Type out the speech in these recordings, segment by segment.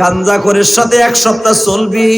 গাঞ্জা করে সাথে এক সপ্তাহ চলবি,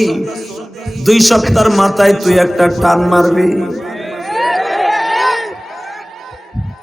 দুই সপ্তাহের মাথায় তুই একটা টান মারবি।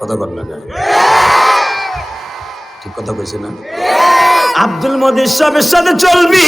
কথা বল না ঠিক কথা কইছে না? আব্দুল মদির সাহেবের সাথে চলবি।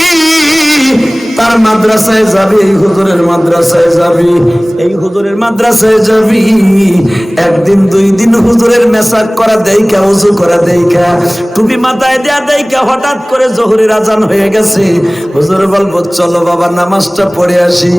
তার মাদ্রাসায় যাবি, এই হুজুরের মাদ্রাসায় যাবি, এই হুজুরের মাদ্রাসায় যাবি। একদিন, দুই দিন হুজুরের মেসাক করা দেইকা উজু করা দেইকা টুপি মাথায় দেয়া দেইকা হঠাৎ করে জোহরের আজান হয়ে গেছে। হুজুর বলব, চলো বাবা, নামাজটা পড়ে আসি।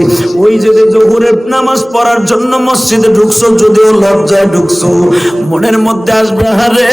ওই যদি জোহরের নামাজ পড়ার জন্য মসজিদে ঢুকছো, যদিও লজ্জায় ঢুকছো, মনের মধ্যে আসবে হারে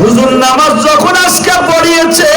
হুজুর নামাজ যখন আজকে পড়িয়েছে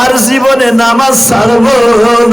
আর জীবনে নামাজ ছাড়ব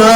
না।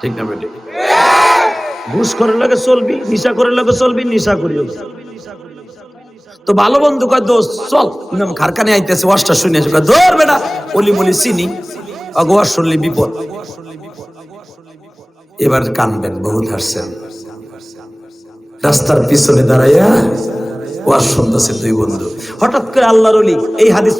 ঠিক না ঘুষ করে লাগে চলবি নিশা করে লাগে চলবি নিশা করিও। তো ভালো বন্ধু কয় দোস্ত চল। নাম খারখানে আইতেছে ওয়াশটা শুনে আসে। কয়, ধর বেটা অলি মলি চিনি। অগোয়ার শুনলি বিপদ। এবার কানবেন বহুত হাসছেন। রাস্তার পিছনে দাঁড়াইয়া ওয়াজ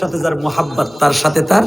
সাথে যার সাথে তার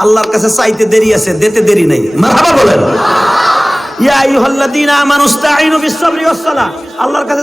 আল্লাহর কাছে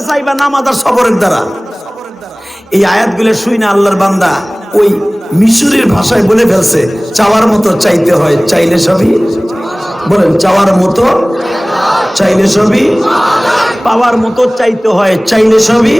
চাইবা সবরের দ্বারা। এই শুই না আল্লাহর বান্দা, ওই মিশরের ভাষায় বলে ফেলছে, চাওয়ার মতো চাইতে হয়, চাইলে সবই বলেন, চাওয়ার মতো চাইলে সবই, পাওয়ার মতো চাইতে হয়, চাইলে সবই।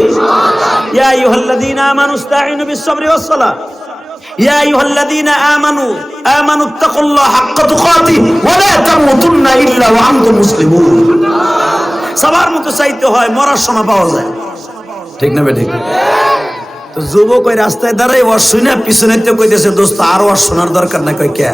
ইয়া আইয়ুহাল্লাযীনা আমানু ইসতাঈনু বিস-সাবরি ওয়াস-সালাহ। ইয়া আইয়ুহাল্লাযীনা আমানু আমানু তাকুল্লাহ হাক্কা তুকাতিহি ওয়া লা তামুতুন্না ইল্লা ওয়া আনতুম মুসলিমুন। সবার মতো চাইতে হয়, মরার পাওয়া যায়। ঠিক না বেঠিক? তো যুবক ওই রাস্তায় দাঁড়াই ওয়ার শুনে পিছনে তো কইতেছে, দোস্ত, আর ওয়ার শোনার দরকার না কই কে?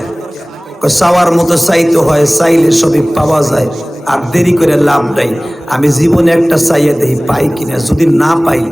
চাওয়ার মতো চাইতে হয়, চাইলে সবই পাওয়া যায়। আর দেরি করে লাভ নাই। আমি জীবনে একটা চাইয়ে দেই পাই কিনা? যদি না পাই,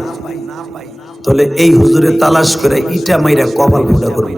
তাহলে এই হুজুরে তালাশ করে ইটা মাইরা কপাল ফুটা করবি।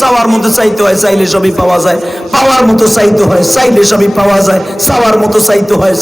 পাওয়ার মতো চাইতে হয় পাওয়া যায়। মতো চাইতে হয়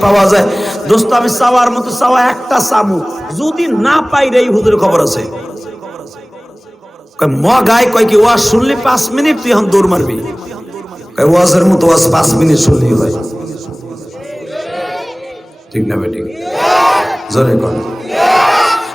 পাওয়া যায়। দোস্ত, আমি মতো চাওয়া একটা চামু যদি না পাই রে, এই হুজুরের খবর আছে। গায় কয় কি, ওয়াজ শুনলি পাঁচ মিনিট তুই এখন দৌড় মারবি? ওয়াজের মতো ওয়াজ পাঁচ মিনিট শুনলেই হয়। ঠিক না বেটি জোরে কর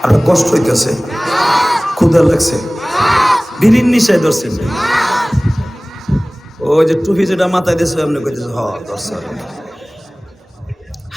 আপনার কষ্ট হইতেছে। ক্ষুদা লাগছে। বিড়ির নিশায় ধরছেন। ওই যে টুপি যেটা মাথায় দিয়েছে, আপনি কইতেছে হ, ধরছে।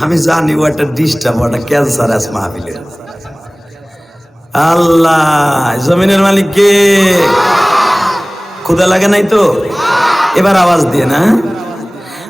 আমি জানি ও একটা ডিস্টার্ব, ও একটা ক্যান্সার আছে আল্লাহ, জমিনের মালিক কে? ক্ষুদা লাগে নাই তো? এবার আওয়াজ দিয়ে না?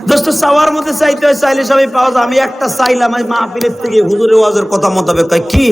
দোস্ত, চাওয়ার মধ্যে চাইতে হয়, চাইলে সবই পাওয়া যায়। আমি একটা চাইলাম এই মাহফিলের থেকে হুজুরের ওয়াজের কথা মোতাবেক কয়, কি?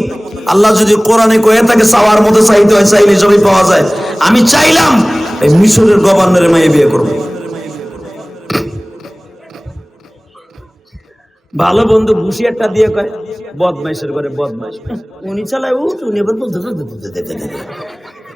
আল্লাহ যদি কোরআনে কয়ে থাকে, চাওয়ার মতো চাইতে হয়, চাইলে সবই পাওয়া যায়। আমি চাইলাম, এই মিশরের গভর্নরের মায়ে বিয়ে করব। ভালো বন্ধু ঘুষি একটা দিয়ে কয়, বদমাইশের করে বদমাইশ। উনি চালায়, উঠ, উনি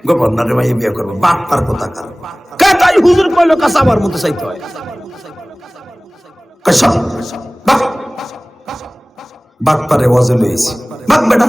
গভর্নরের মায়ে বিয়ে করব বাপ তার কথা কার? তাই হুজুর কইলো কাঁচাবার মতো চাইতে হয়? বাপ পারে ওয়াজে লইছি বাপ বেটা।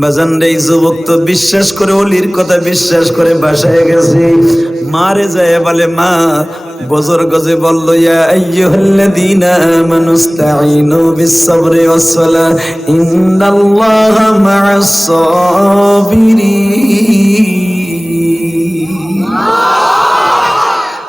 বাজান রে যুবক তো বিশ্বাস করে, অলির কথা বিশ্বাস করে, বাসায় গেছে। মারে যায় বলে, মা বজর গজে বলল ইয়া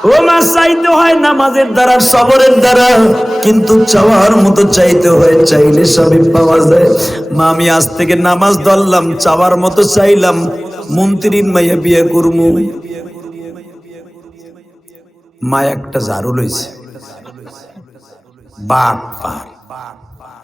ও মা, চাইতে হয় নামাজের দ্বারা, সবরের দ্বারা, কিন্তু চাওয়ার মতো চাইতে হয়, চাইলে সবই পাওয়া যায়। মা, আমি আজ থেকে নামাজ ধরলাম, চাওয়ার মতো চাইলাম, মন্ত্রীর মাইয়া বিয়ে করব মা একটা ঝাড়ু লইছে। বাট পার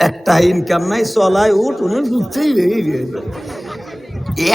একটা ইনকাম নাই, চলায় উঠ, উনি বুঝতেই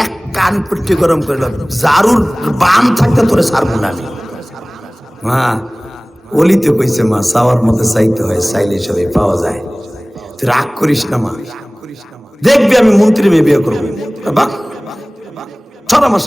এক কান পট্টি গরম করে জারুর বাম থাকতে তোরে ছাড়বো না আমি। মা, অলিতে কইছে মা, চাওয়ার মতো চাইতে হয়, চাইলে সবই পাওয়া যায়। তুই রাগ করিস না মা। দেখবি আমি মন্ত্রী মেয়ে বিয়ে করব। বাক ছড় আমার।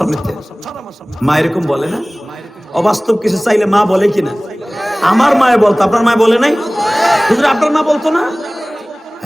মা এরকম বলে না? অবাস্তব কিছু চাইলে মা বলে কিনা? আমার মায়ে বলতো, আপনার মায়ে বলে নাই? আপনার মা বলতো না?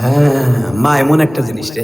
হ্যাঁ মা এমন একটা জিনিস রে।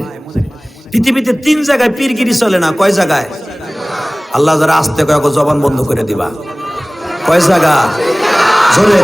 পৃথিবীতে তিন জায়গায় পীরগিরি চলে না, কয় জায়গায়? আল্লাহ যারা আসতে কয়, ওকে জবান বন্ধ করে দিবা। কয় জায়গা? জোরে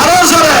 আরও জোরে।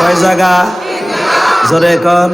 কয় জায়গা? জোরে কন।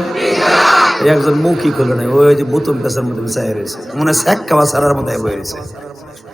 একজন মুখই খুলে নাই, ওই যে বুতুম পেশার মধ্যে চাই রয়েছে। মনে স্যাক খাওয়া সারার মতো বয়ে রয়েছে।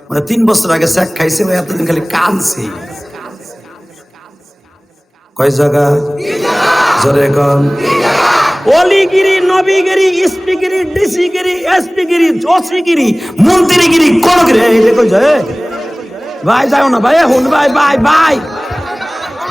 মানে তিন বছর আগে স্যাক খাইছে ভাই এতদিন খালি কানছি কয় জায়গা? জোরে কন। অলিগিরি, নবীগিরি ইসপিগিরি ডিসিগিরি, এসপিগিরি, জসিগিরি, মন্ত্রীগিরি কোন গিরি এই দেখো যে ভাই, যাও না, ভাই হুন ভাই ভাই ভাই।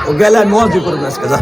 ও গেলে মজি করবে আজকে, যা।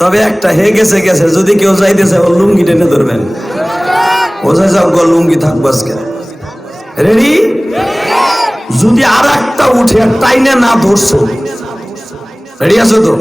তবে একটা হে গেছে গেছে, যদি কেউ যাইতেছে ও লুঙ্গি টেনে ধরবেন। বোঝা যাও গো লুঙ্গি থাকব আজকে রেডি যদি আর একটা উঠে টাইনে না ধরছো। রেডি আছো তো?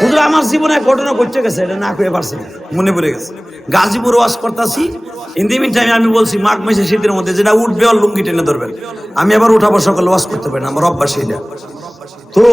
হুজুর আমার জীবনে ঘটনা ঘটে গেছে এটা না কয়ে পারছি। মনে পড়ে গেছে। গাজীপুর ওয়াশ করতেছি। ইন দি টাইমে আমি বলছি মাঘ মাসে শীতের মধ্যে যেটা উঠবে আর লুঙ্গি টেনে ধরবেন। আমি আবার উঠাবো সকাল ওয়াশ করতে পারি না আমার অভ্যাস এটা তো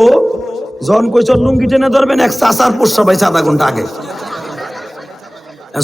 জন কইছর লুঙ্গি টেনে ধরবেন এক চাচার পোষা পাইছে আধা ঘণ্টা আগে।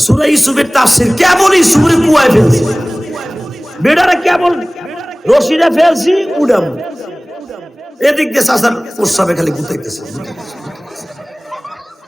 সুরা ইসুফের তাফসির কেবল ইসুফের কুয়ায় ফেলছি। বেডারে কেবল রশিদে ফেলছি উড়াবো এদিক দিয়ে চাচার প্রস্রাবে খালি গুতাইতেছে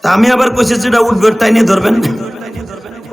তা আমি আবার কইছি, যেটা উঠবে তাই নিয়ে ধরবেন।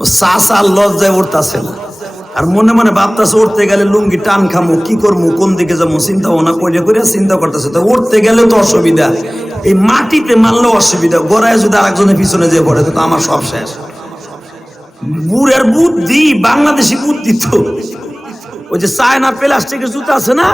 ও চাচা লজ্জায় উঠতাছে না। আর মনে মনে ভাবতাছে উঠতে গেলে লুঙ্গি টান খামো, কি করব কোন দিকে যাব, চিন্তা ভাবনা করে করে চিন্তা করতেছে। তো উঠতে গেলে তো অসুবিধা। এই মাটিতে মারলেও অসুবিধা, গড়ায় যদি আরেকজনের পিছনে যে পড়ে, তো আমার সব শেষ। বুড়ের বুদ্ধি বাংলাদেশি বুদ্ধি তো। ওই যে চায়না প্লাস্টিকের জুতা আছে না,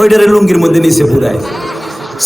ওইটারে লুঙ্গির মধ্যে নিচে পুরায়।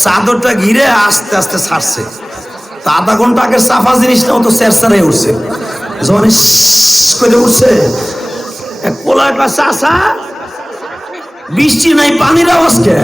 চাদরটা ঘিরে আস্তে আস্তে ছাড়ছে। তা আধা ঘণ্টা আগে সাফা জিনিসটা অত চেরচারাই উঠছে। যখন করে উঠছে পোলা একটা চাষা বৃষ্টি নাই, পানির আওয়াজ কে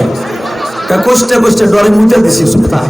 তা কষ্টে কষ্টে ডরে মুতে দিছি, সুতা।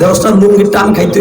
দেবস্থান লুঙ্গির টান খাইতে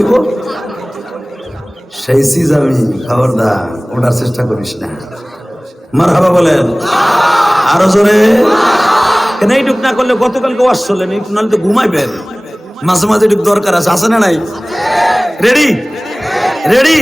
সেই চিজ আমি খবরদার ওঠার চেষ্টা করিস না। মার হাবা বলেন। আরও জোরে। কেন এইটুক না করলে গতকালকে ওয়াশ চলেন একটু নাহলে তো ঘুমাইবেন মাঝে মাঝে একটু দরকার আছে আছে না নাই? রেডি রেডি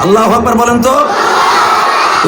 আল্লাহ আকবার বলেন তো।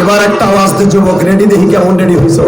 এবার একটা আওয়াজ দিয়ে যুবক রেডি দেখি কেমন রেডি হইছ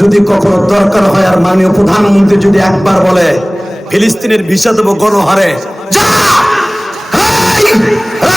যদি কখনো দরকার হয় আর মাননীয় প্রধানমন্ত্রী যদি একবার বলে, ফিলিস্তিনের ভিসা দেবো গণহারে।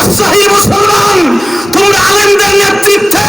রাজশাহী মুসলমান। তোমরা আলেমদের নেতৃত্বে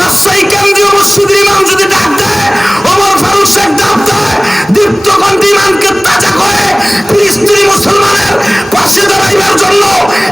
রাজশাহী কেন্দ্রীয় মসজিদের ইমাম যদি ডাক দেয়, ওমর ফারুক শেখ ডাক দেয়, দীপ্তকণ্ঠ ইমামকে তাজা করে ফিলিস্তিনি মুসলমানের পাশে দাঁড়াইবার জন্য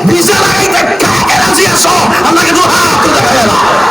ভিসা লাগাইতে কাকে রাজি আসো আমাকে দু হাত তুলে দেখা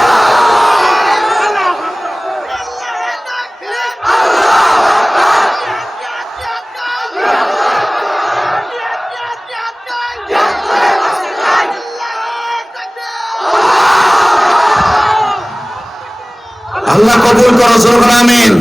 আল্লাহ কবুল করো, জোর আমিন।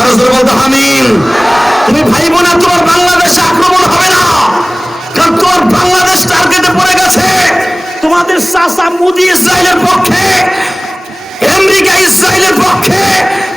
আরও জোর বলতে আমিন। তুমি ভাই বোনা তোমার বাংলাদেশে আক্রমণ হবে না। কারণ তোমার বাংলাদেশ টার্গেটে পড়ে গেছে। তোমাদের চাষা মুদি ইসরায়েলের পক্ষে, আমেরিকা ইসরায়েলের পক্ষে,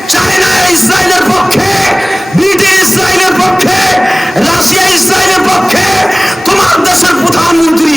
চায়না ইসরায়েলের পক্ষে, ব্রিটেন ইসরায়েলের পক্ষে, রাশিয়া ইসরায়েলের পক্ষে, তোমার দেশের প্রধানমন্ত্রী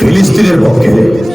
ফিলিস্তিনের পক্ষে।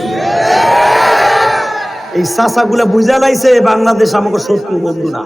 এই চাষাগুলা বুঝা লাইছে বাংলাদেশ আমাকে শত্রু বন্ধু না।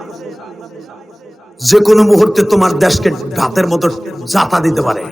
যে কোনো মুহূর্তে তোমার দেশকে ভাতের মতো জাতা দিতে পারে।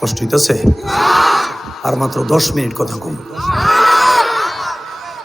কষ্ট হইতেছে? আর মাত্র দশ মিনিট কথা কম।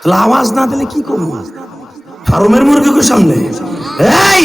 তাহলে আওয়াজ না দিলে কি করব? ফার্মের মুরগিকে সামনে? এই!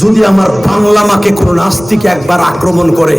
যদি আমার বাংলা মাকে কোনো নাস্তিকে একবার আক্রমণ করে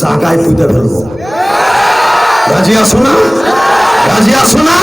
জাগায় পুঁতে ফেলব। রাজি আছো না? রাজি আছো না?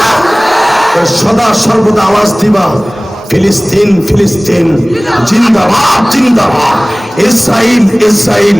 সদা সর্বদা আওয়াজ দিবা, ফিলিস্তিন ফিলিস্তিন, জিন্দাবাদ জিন্দাবাদ। ইসরাইল ইসরাইল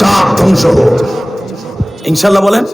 চাপ ধ্বংস হোক। ইনশাল্লাহ বলেন।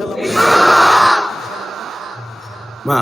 মা,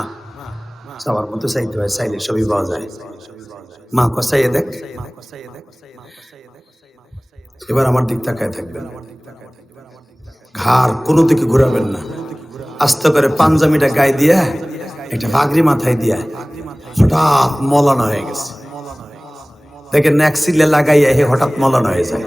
সবার মতো হয় সবই পাওয়া যায়। মা কষাইয়ে দেখ। এবার আমার দিক তাকায় থাকবেন। ঘাড় কোনো দিকে ঘুরাবেন না। আস্তে করে পাঞ্জামিটা গায়ে দিয়ে, একটা পাগড়ি মাথায় দিয়া হঠাৎ মলানো হয়ে গেছে। দেখেন ন্যাক্সিলে লাগাইয়া হে হঠাৎ মলানো হয়ে যায়।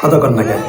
কতক্ষণ না কেন?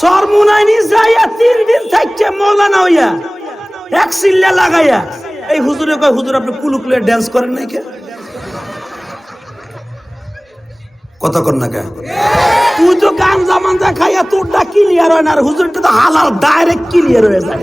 সরমুনাইনি যাইয়া তিন দিন থাকছে মলানা হইয়া, এক সিল্লা লাগাইয়া। এই হুজুরে কয়, হুজুর, আপনি কুলুকুলে ড্যান্স করেন নাই কে? কতক্ষণ না কেন তুই তো গান জামানজা খাইয়া তোরটা ক্লিয়ার হয় না আর হুজুরটা তো হালাল ডাইরেক্ট ক্লিয়ার হয়ে যায়।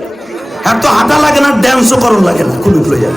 আর তো হাঁটা লাগে না ড্যান্সও করন লাগে না কুলুক লইয়া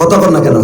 কতক্ষণ না কেন?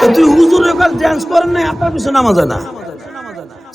তো তুই হুজুর এবার ড্যান্স করেন নাই আপনার পিছনে নামাজ হয় না?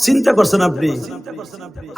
চিন্তা করছেন আপনি?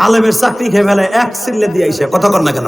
আলেমের চাকরি খেয়ে ফেলায় এক সিল্লে দিয়ে আইসে কতক্ষণ না কেন?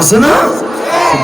আছে না?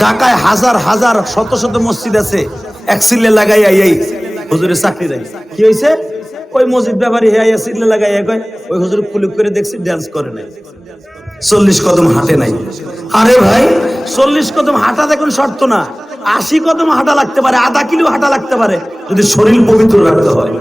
ঢাকায় হাজার হাজার শত শত মসজিদ আছে এক সিল্লে লাগাই এই হুজুরের চাকরি দেয়। কি হয়েছে ওই মসজিদ ব্যাপারী হে আইয়া সিল্লে লাগাই কয়, ওই হুজুর কুলুক করে দেখছি ড্যান্স করে নাই। চল্লিশ কদম হাঁটে নাই। আরে ভাই, চল্লিশ কদম হাঁটা দেখুন শর্ত না। আশি কদম হাঁটা লাগতে পারে, আধা কিলো হাঁটা লাগতে পারে, যদি শরীর পবিত্র রাখতে হয়।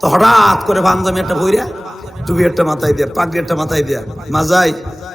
তো হঠাৎ করে পাঞ্জামি একটা বইরা, টুপি একটা মাথায় দিয়া, পাগড়ি একটা মাথায় দিয়া, মা মাজাই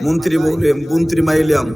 মন্ত্রী বৌলিয়াম মন্ত্রী মাইলিয়াম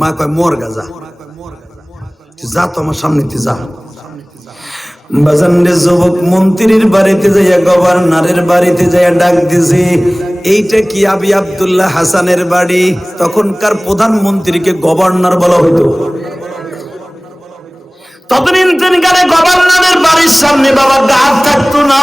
মা কয়, মর গাজা। যা তো আমার সামনে যা। বাজানরে যুবক মন্ত্রীর বাড়িতে যাইয়া গভর্নরের বাড়িতে যাইয়া ডাক দিছি, এইটা কি আবি আব্দুল্লাহ হাসানের বাড়ি? তখনকার প্রধানমন্ত্রীকে গভর্নর বলা হইতো। ততদিন গভর্নরের বাড়ির সামনে বাবা গাছ থাকতো না।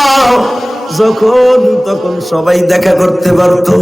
যখন তখন সবাই দেখা করতে পারতো।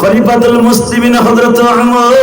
খলিফাতুল মুসলিমিন হযরত ওমর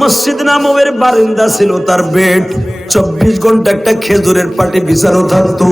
মসজিদ নামবের বারিন্দা ছিল তার বেড। চব্বিশ ঘণ্টা একটা খেজুরের পাটি বিছানো থাকতো।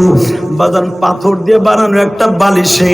বাদান পাথর দিয়ে বানানো একটা বালিশে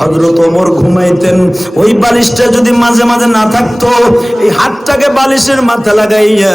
হজরত ওমর ঘুমাইতেন। ওই বালিশটা যদি মাঝে মাঝে না থাকতো, এই হাতটাকে বালিশের মাথা লাগাইয়া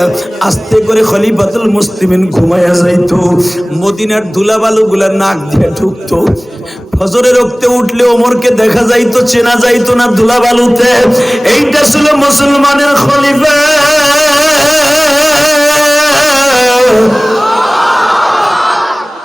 আস্তে করে খলিফাতুল মুসলিমিন ঘুমাইয়া যাইতো। মদিনার ধুলাবালু গুলা নাক দিয়ে ঢুকতো। ফজরে রক্তে উঠলে ওমরকে দেখা যাইতো, চেনা যাইতো না ধুলাবালুতে। এইটা ছিল মুসলমানের খলিফা।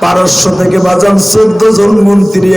পারস্য থেকে বাজান চোদ্দ জন মন্ত্রী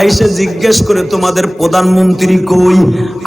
আইসে জিজ্ঞেস করে, তোমাদের প্রধানমন্ত্রী কই?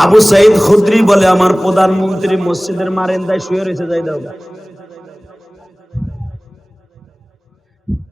আবু সাইদ খুদ্রি বলে, আমার প্রধানমন্ত্রী মসজিদের মারেন্দায় শুয়ে রয়েছে, যাই দাও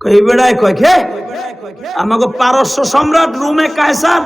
কই বেড়ায় কয়, খে? আমাকে পারস্য সম্রাট রুমে কায়সার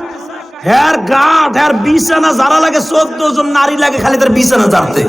হ্যার গাঠ হ্যার বিছানা যারা লাগে, চোদ্দ জন নারী লাগে, খালি তার বিছানা জারতে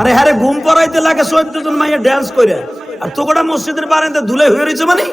আরে হ্যারে ঘুম পড়াইতে লাগে চোদ্দ জন মাইয়া ড্যান্স করে আর তোকটা মসজিদের বারান্দা ধুলে হয়ে রয়েছে মানে?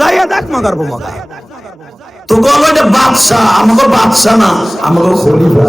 যাইয়া দেখ মগার এটা বাদশাহ আমাকে বাদশাহ না আমাকে খলিফা।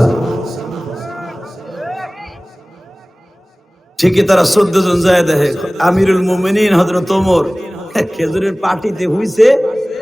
ঠিকই তারা চোদ্দ জন যায় দেখে, আমিরুল মোমিনিন হজরত ওমর। খেজুরের পাটিতে হইছে,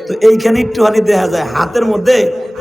তো এইখানে একটুখানি দেখা যায়, হাতের মধ্যে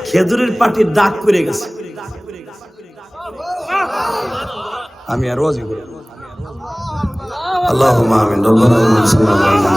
খেজুরের পাটির দাগ পড়ে গেছে। আমি আর রোজই করি اللهم آمين ربنا انصرنا على من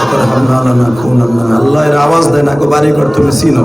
অতরহামনা লানা কুনান্না আল্লাহ এর আওয়াজ দেয় না গো বাড়ি ঘর তুমি চিনো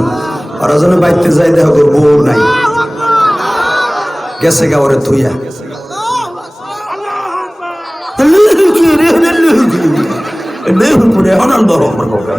আর জন্য বাইতে যাই দেখো গো বউ নাই গেছে গা ওরে থুইয়া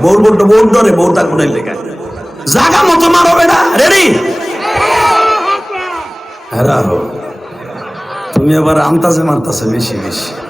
বউর বউটা বউর ডরে বউ থাকবো না লেখা জাগা মতো মারো বেটা রেডি হ্যাঁ তুমি আবার আন্তাজে মারতাছে বেশি বেশি।